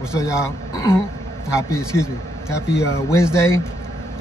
What's up, y'all? Happy, excuse me. Happy uh, Wednesday.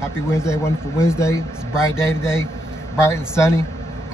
Happy Wednesday, wonderful Wednesday. It's a bright day today, bright and sunny.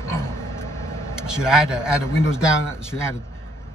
Should I had to add the windows down? Should I had to,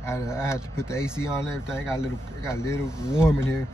I had to, I had to put the AC on and everything. Got a little, it got a little warm in here.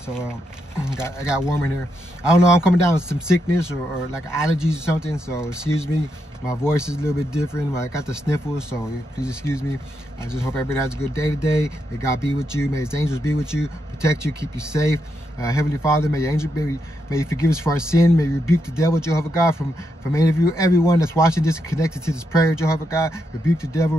So um, got, I got warm in here. I don't know. I'm coming down with some sickness or, or like allergies or something. So excuse me. My voice is a little bit different. I got the sniffles, so please excuse me. I just hope everybody has a good day today. May God be with you. May His angels be with you, protect you, keep you safe. Uh, Heavenly Father, may your angel may, may you forgive us for our sin. May you rebuke the devil, Jehovah God, from from any of you, everyone that's watching this connected to this prayer, Jehovah God. Rebuke the devil,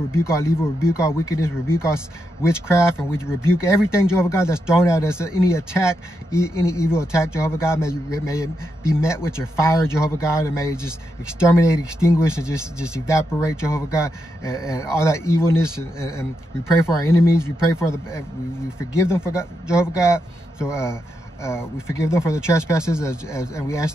rebuke all evil, rebuke all wickedness, rebuke all witchcraft, and we rebuke everything, Jehovah God, that's thrown at us. Any attack, any evil attack, Jehovah God, may may it be met with your fire, Jehovah God, and may it just exterminate, extinguish, and just just evaporate, Jehovah God, and, and all that evilness. And, and, and, we pray for our enemies. We pray for the we, forgive them for God, Jehovah God. So. uh uh, we forgive them for the trespasses, as, as, and we ask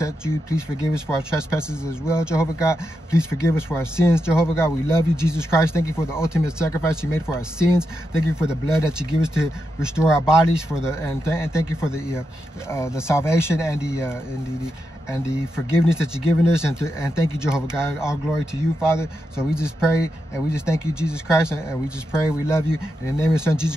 that you please forgive us for our trespasses as well, Jehovah God. Please forgive us for our sins, Jehovah God. We love you, Jesus Christ. Thank you for the ultimate sacrifice you made for our sins. Thank you for the blood that you give us to restore our bodies, for the and, th and thank you for the uh, uh, the salvation and the uh, and the, and the forgiveness that you've given us. And, to, and thank you, Jehovah God. All glory to you, Father. So we just pray and we just thank you, Jesus Christ. And, and we just pray. We love you. In the name of your son, Jesus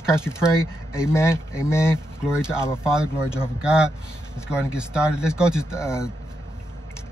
Christ, we pray. Amen. Amen. Glory to our Father. Glory to Jehovah God. Let's go ahead and get started. Let's go to uh,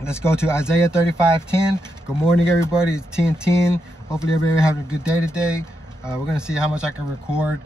let's go to Isaiah 35, 10. Good morning, everybody. It's 10, 10. Hopefully everybody having a good day today. Uh, we're gonna see how much I can record.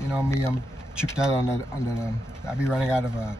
You know me, I'm tripped out on the on the. I'll be running out of. Uh,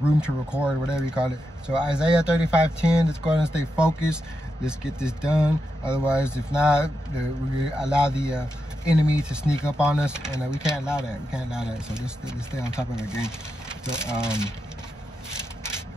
room to record, whatever you call it. So Isaiah 35:10, let's go ahead and stay focused. Let's get this done. Otherwise, if not, we allow the uh, enemy to sneak up on us, and uh, we can't allow that. We can't allow that. So just, just stay on top of the game. So um,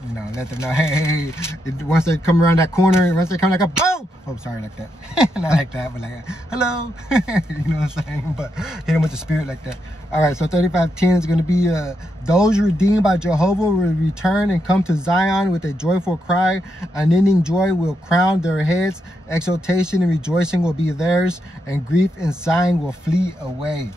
you know, let them know, hey, hey, once they come around that corner, once they come like a boom, oh, sorry, like that. Not like that, but like, hello, you know what I'm saying? But hit them with the spirit like that. All right, so 3510 is going to be, uh, those redeemed by Jehovah will return and come to Zion with a joyful cry. Unending joy will crown their heads. Exultation and rejoicing will be theirs, and grief and sighing will flee away.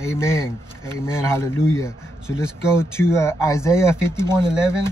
Amen. Amen. Hallelujah. So let's go to uh, Isaiah 51 11.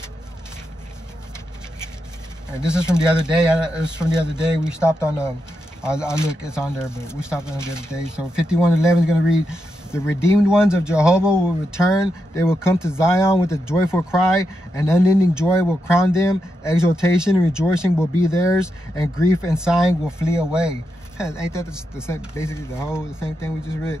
And this is from the other day. It's from the other day. We stopped on the, I'll, I'll look, it's on there, but we stopped on the other day. So 5111 is going to read, the redeemed ones of Jehovah will return. They will come to Zion with a joyful cry, and unending joy will crown them. Exultation and rejoicing will be theirs, and grief and sighing will flee away. Ain't that the, the same, basically the whole the same thing we just read?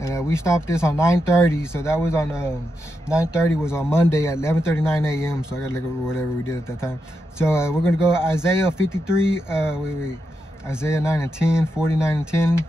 And uh, we stopped this on 9.30, so that was on, uh, 9.30 was on Monday at 11.39 a.m., so I gotta look at whatever we did at that time. So uh, we're gonna go Isaiah 53, uh, wait, wait, Isaiah 9 and 10, 49 and 10,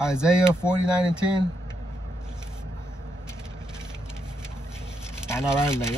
Isaiah 49 and 10. I know, right? Like,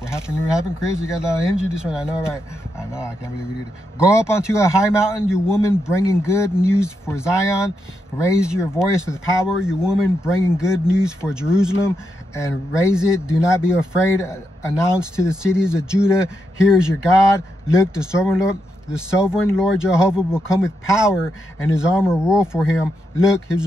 what happened? What happened, Chris? You got a lot of injury this one. I know, right? I know. I can't believe we did it. Go up onto a high mountain, you woman, bringing good news for Zion. Raise your voice with power, you woman, bringing good news for Jerusalem, and raise it. Do not be afraid. Announce to the cities of Judah, here is your God. Look, the sovereign Lord, the sovereign Lord Jehovah will come with power, and his arm will rule for him. Look, his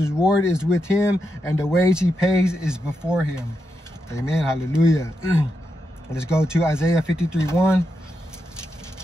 reward is with him, and the wage he pays is before him. Amen. Hallelujah. Let's go to Isaiah 53 1.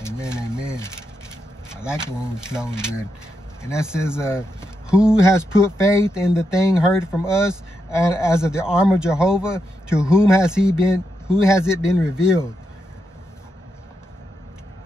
Amen. Amen. I like the one flowing good. And that says, uh, Who has put faith in the thing heard from us, and as of the arm of Jehovah, to whom has he been, who has it been revealed?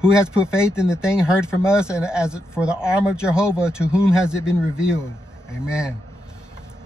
Who has put faith in the thing heard from us, and as for the arm of Jehovah, to whom has it been revealed? Amen.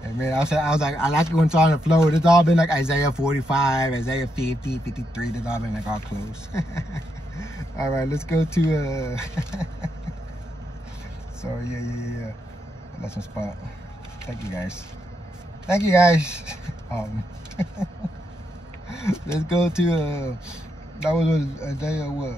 Amen. I was, I was like, I like it when it's on the flow. It's all been like Isaiah 45, Isaiah 50, 53. It's all been like all close. all right, let's go to, uh, so yeah, yeah, yeah. That's my spot. Thank you guys. Thank you guys. Um, let's go to, uh, that was Isaiah what?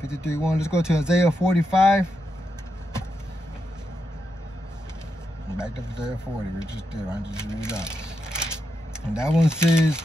53 1. Let's go to Isaiah 45. back to Isaiah 40. We just did. I just read out. And that one says,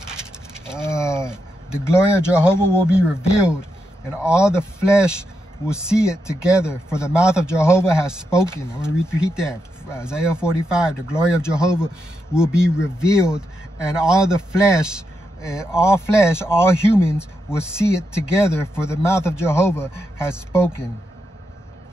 uh, the glory of Jehovah will be revealed, and all the flesh will see it together. For the mouth of Jehovah has spoken. I'm going to repeat that. Isaiah 45, the glory of Jehovah will be revealed, and all the flesh, uh, all flesh, all humans will see it together, for the mouth of Jehovah has spoken.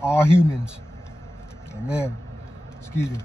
All humans. Amen. Excuse me.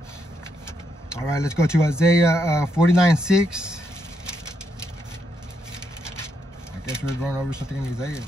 All right, let's go to Isaiah uh, 49, 6. I guess we're going over something in Isaiah.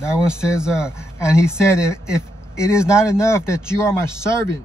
That one says, uh, and he said, if, if it is not enough that you are my servant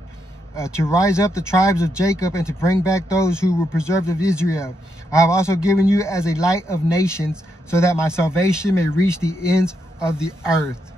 uh, to rise up the tribes of Jacob and to bring back those who were preserved of Israel. I have also given you as a light of nations so that my salvation may reach the ends of the earth.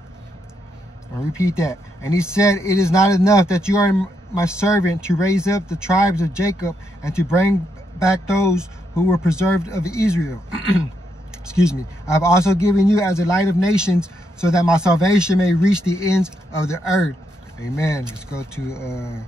I'll repeat that. And he said, it is not enough that you are my servant to raise up the tribes of Jacob and to bring back those who were preserved of Israel. Excuse me. I have also given you as a light of nations so that my salvation may reach the ends of the earth. Amen. Let's go to uh,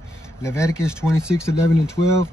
Leviticus 26, 11 and 12.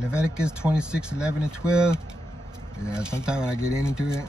Leviticus 26, 11 and 12. Yeah, sometimes when I get into it,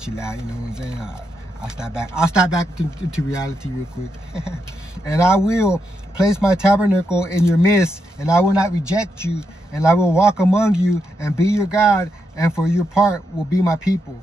chill out, you know what I'm saying? I'll, I'll step back. I'll step back to, to reality real quick. and I will place my tabernacle in your midst, and I will not reject you, and I will walk among you and be your God, and for your part will be my people.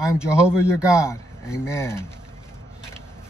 I am Jehovah your God. Amen.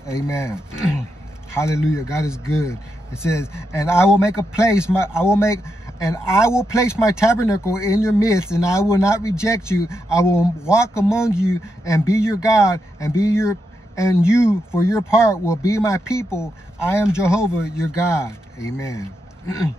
Amen. Hallelujah. God is good. It says, and I will make a place, my I will make and I will place my tabernacle in your midst, and I will not reject you. I will walk among you and be your God, and be your and you for your part will be my people. I am Jehovah your God. Amen.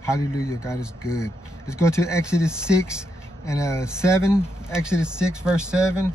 Hallelujah. God is good. Let's go to Exodus 6 and uh, 7. Exodus 6, verse 7.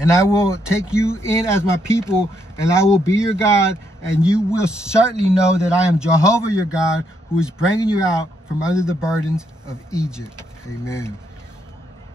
And I will take you in as my people, and I will be your God, and you will certainly know that I am Jehovah your God, who is bringing you out from under the burdens of Egypt. Amen.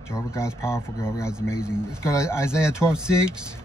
Jehovah God's powerful, Jehovah God's amazing. Let's go to Isaiah 12, 6.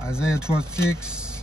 Isaiah 12, 6.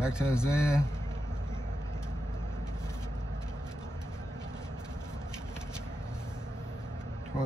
Back to Isaiah.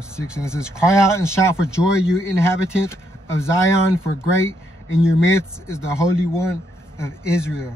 6 and it says cry out and shout for joy you inhabitant of zion for great in your midst is the holy one of israel.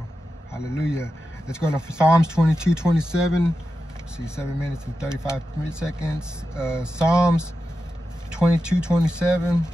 Hallelujah. Let's go to psalms 22 27 see seven minutes and 35 seconds. Uh psalms 22 27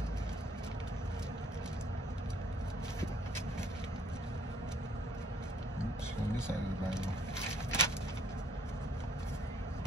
Oops, on this side of the bible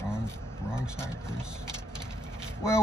wrong wrong side please well,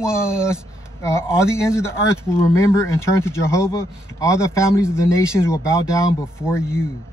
was uh, all the ends of the earth will remember and turn to Jehovah. All the families of the nations will bow down before you.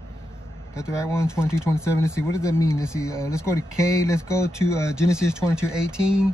Got the right one, 22, 27. Let's see, what does that mean? Let's see, uh, let's go to K. Let's go to uh, Genesis 22, 18.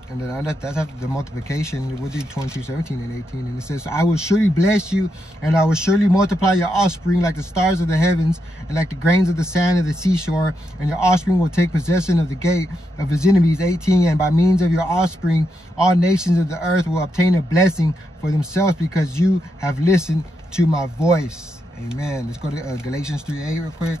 And then that, that's after the multiplication. We'll do 22, 17, and 18. And it says, I will surely bless you, and I will surely multiply your offspring like the stars of the heavens, and like the grains of the sand of the seashore. And your offspring will take possession of the gate of his enemies. 18. And by means of your offspring, all nations of the earth will obtain a blessing for themselves because you have listened to my voice. Amen. Let's go to uh, Galatians 3, 8 real quick.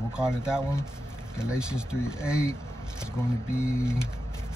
We'll call it that one. Galatians 3, 8 is going to be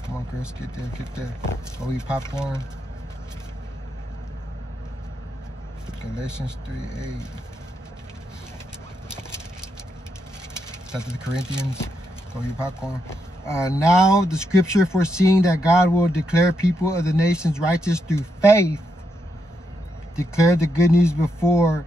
Come on, Chris, get there, get there. Go eat popcorn. Galatians 3 8. After the Corinthians, go eat popcorn. Uh, now the scripture foreseeing that God will declare people of the nations righteous through faith, declare the good news before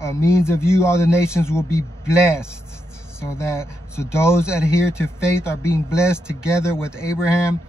uh, means of you all the nations will be blessed so that so those adhere to faith are being blessed together with Abraham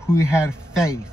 who had faith.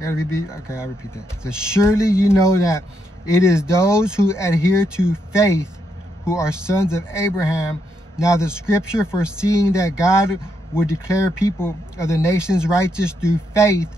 Okay, I repeat that. So surely you know that it is those who adhere to faith who are sons of Abraham. Now the scripture foreseeing that God would declare people of the nations righteous through faith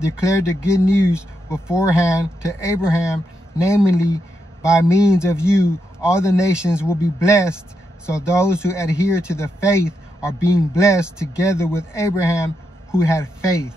declared the good news beforehand to Abraham, namely by means of you all the nations will be blessed so those who adhere to the faith are being blessed together with Abraham who had faith.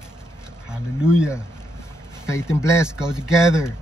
Hallelujah. Faith and blessed go together.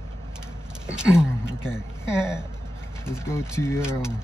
okay. let's go to um,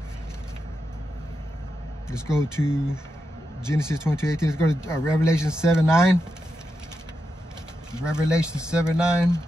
let's go to Genesis 22, 18. Let's go to uh, Revelation 7, 9. Revelation 7, 9.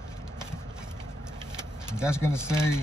That's gonna say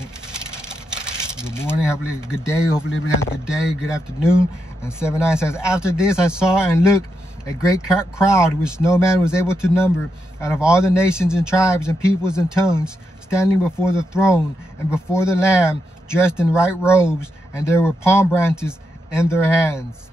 good morning, hopefully a good day, hopefully everybody has a good day, good afternoon. And 7 9 says, After this I saw and looked a great crowd which no man was able to number out of all the nations and tribes and peoples and tongues standing before the throne and before the lamb dressed in white robes and there were palm branches in their hands.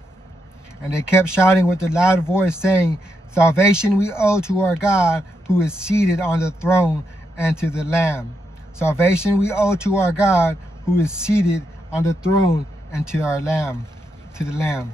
And they kept shouting with a loud voice saying salvation we owe to our god who is seated on the throne and to the lamb. Salvation we owe to our god who is seated on the throne and to our lamb to the lamb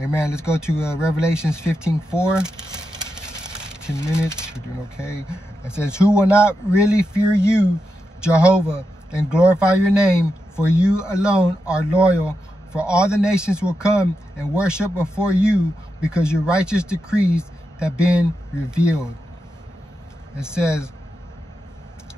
Amen. Let's go to uh, Revelations 15 4. 10 minutes. We're doing okay. It says, Who will not really fear you, Jehovah, and glorify your name, for you alone are loyal. For all the nations will come and worship before you, because your righteous decrees have been revealed. It says,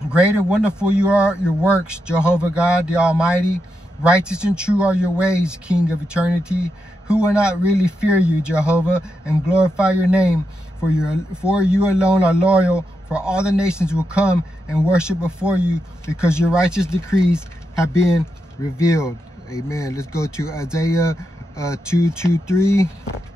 Great and wonderful you are your works, Jehovah God, the Almighty. Righteous and true are your ways, King of eternity. Who will not really fear you, Jehovah, and glorify your name? For, your, for you alone are loyal, for all the nations will come and worship before you, because your righteous decrees have been revealed. Amen. Let's go to Isaiah uh, 223. In the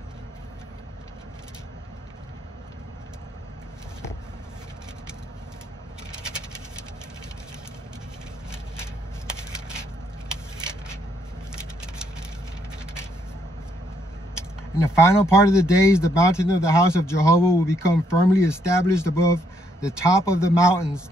final part of the days, the mountain of the house of Jehovah will become firmly established above the top of the mountains,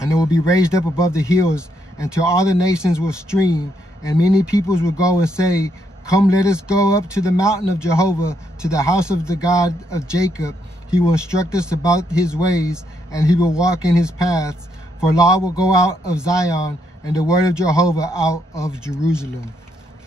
and it will be raised up above the hills, until all the nations will stream, and many peoples will go and say, Come, let us go up to the mountain of Jehovah, to the house of the God of Jacob. He will instruct us about his ways, and he will walk in his paths. For law will go out of Zion, and the word of Jehovah out of Jerusalem.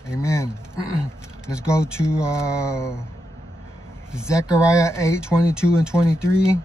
Amen. Let's go to uh, Zechariah 8, 22 and 23.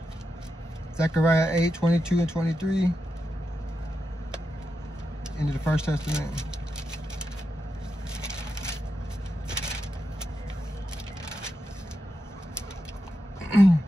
Zechariah 8, 22 and 23. Into the First Testament.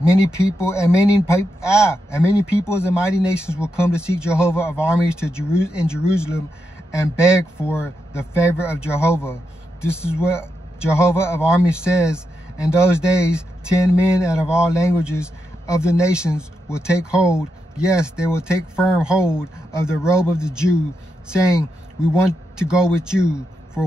many people and many ah and many peoples and mighty nations will come to seek Jehovah of armies to Jeru in Jerusalem and beg for the favor of Jehovah. This is what Jehovah of armies says. In those days, ten men out of all languages of the nations will take hold. Yes, they will take firm hold of the robe of the Jew, saying, We want to go with you, for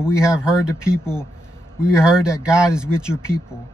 we have heard the people. We heard that God is with your people.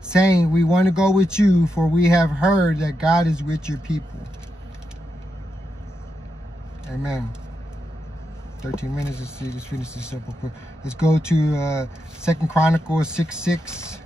Saying, We want to go with you, for we have heard that God is with your people. Amen. 13 minutes. Let's see. Let's finish this up real quick. Let's go to uh, Second Chronicles 6 6.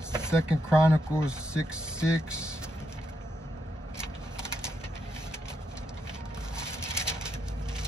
Second Chronicles 6 6.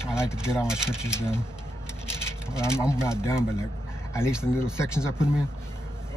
I like to get all my scriptures done. Well, I'm, I'm, not done, but like at least the little sections I put them in.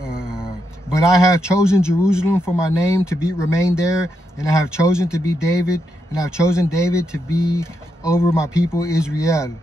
Uh, but I have chosen Jerusalem for my name to be remain there, and I have chosen to be David, and I have chosen David to be over my people Israel.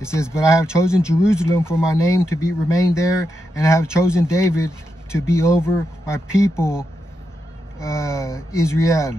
It says, but I have chosen Jerusalem for my name to be remain there, and I have chosen David to be over my people uh, Israel.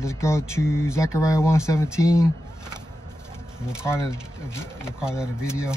Let's go to Zechariah 117. We'll call it a, we'll call that a video,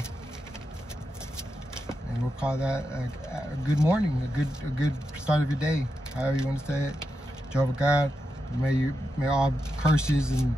and we'll call that a, a good morning, a good a good start of your day, however you want to say it. Jehovah God. May you may all curses and,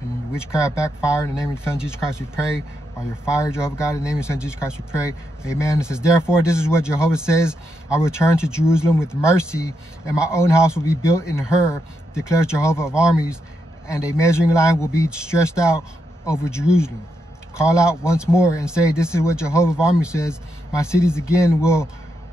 and witchcraft backfire in the name of your son Jesus Christ we pray. By your fire, Jehovah God, in the name of your son Jesus Christ we pray. Amen. It says, Therefore, this is what Jehovah says. I will return to Jerusalem with mercy, and my own house will be built in her, declares Jehovah of armies, and a measuring line will be stretched out over Jerusalem. Call out once more and say, This is what Jehovah of armies says. My cities again will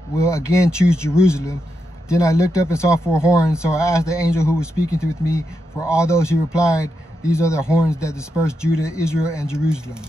will again choose Jerusalem then I looked up and saw four horns. So I asked the angel who was speaking to with me for all those. He replied, These are the horns that dispersed Judah, Israel, and Jerusalem.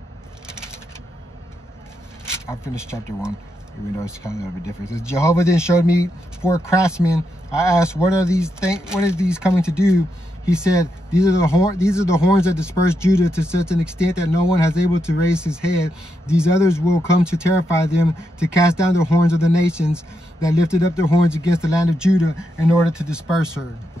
I finished chapter one. Even though it's kind of a bit different. Says, Jehovah then showed me four craftsmen. I asked, what are these things? What are these coming to do? He said, these are the horn these are the horns that dispersed Judah to such an extent that no one has able to raise his head. These others will come to terrify them, to cast down the horns of the nations that lifted up their horns against the land of Judah in order to disperse her.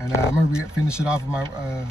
and uh, I'm gonna finish it off with my uh,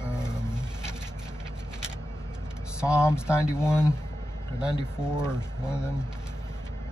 um, Psalms 91 to 94, one of them.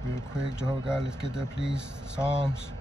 Real quick, Jehovah God, let's get there, please. Psalms.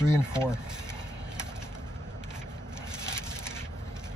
Three and four.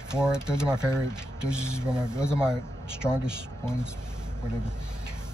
Four, those are my favorite. Those are my, those are my strongest ones, whatever.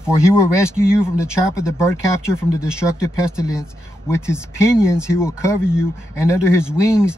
For he will rescue you from the trap of the bird capture, from the destructive pestilence. With his pinions he will cover you, and under his wings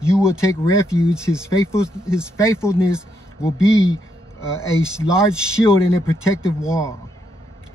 you will take refuge. His faithful, his faithfulness will be uh, a large shield and a protective wall.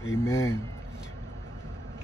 Amen.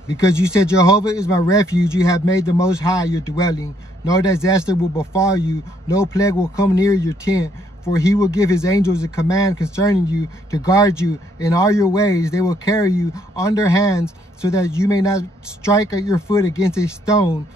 Because you said, Jehovah is my refuge, you have made the Most High your dwelling. No disaster will befall you, no plague will come near your tent. For he will give his angels a command concerning you to guard you in all your ways. They will carry you on their hands so that you may not strike your foot against a stone.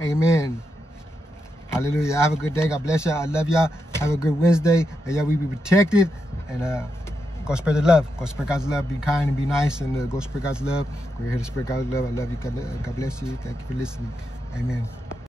Amen. Hallelujah. Have a good day. God bless y'all. I love y'all. Have a good Wednesday. And y'all we be protected. And uh Go spread the love. Go spread God's love. Be kind and be nice and uh, go spread God's love. We're here to spread God's love. I love you. God, God bless you. Thank you for listening. Amen.